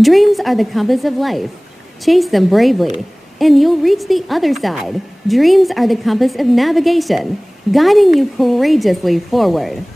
Dreams are the compass of life. Chase them bravely, and you'll reach the other side. Dreams are the compass of navigation, guiding you courageously forward.